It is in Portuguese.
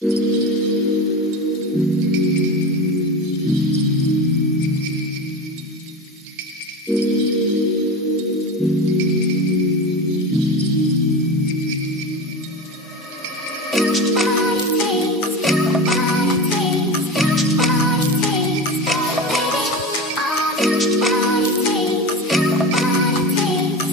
Música